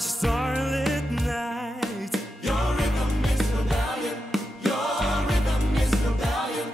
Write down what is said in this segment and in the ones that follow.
starlit night. Your rhythm is rebellion. Your rhythm is rebellion.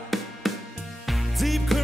Deep.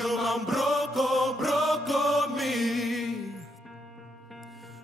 You know man broko, broko me.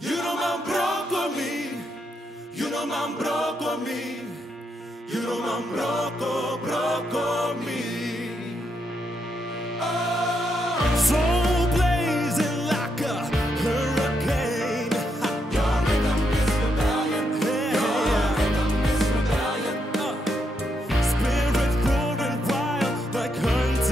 You know man broko me. You know man broko me. You know man broko, broko me.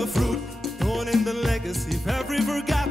the fruit, thorn in the legacy of every forgotten.